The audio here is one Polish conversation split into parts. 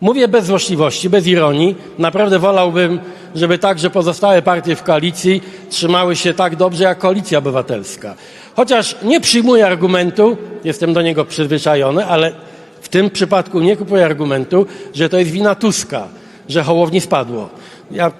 Mówię bez złośliwości, bez ironii. Naprawdę wolałbym, żeby także pozostałe partie w koalicji trzymały się tak dobrze jak Koalicja Obywatelska. Chociaż nie przyjmuję argumentu, jestem do niego przyzwyczajony, ale w tym przypadku nie kupuję argumentu, że to jest wina Tuska, że Hołowni spadło. Ja,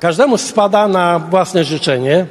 każdemu spada na własne życzenie,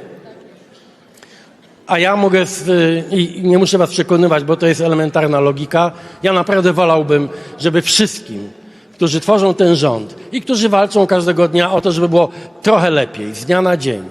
a ja mogę, z, i nie muszę was przekonywać, bo to jest elementarna logika, ja naprawdę wolałbym, żeby wszystkim, którzy tworzą ten rząd i którzy walczą każdego dnia o to, żeby było trochę lepiej, z dnia na dzień,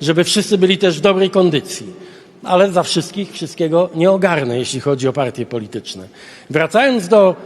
żeby wszyscy byli też w dobrej kondycji. Ale za wszystkich wszystkiego nie ogarnę, jeśli chodzi o partie polityczne. Wracając do,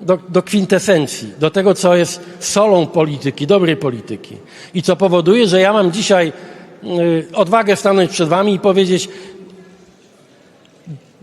do, do kwintesencji, do tego, co jest solą polityki, dobrej polityki i co powoduje, że ja mam dzisiaj y, odwagę stanąć przed wami i powiedzieć,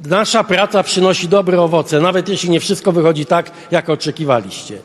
nasza praca przynosi dobre owoce, nawet jeśli nie wszystko wychodzi tak, jak oczekiwaliście.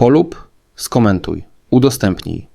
Polub, skomentuj, udostępnij.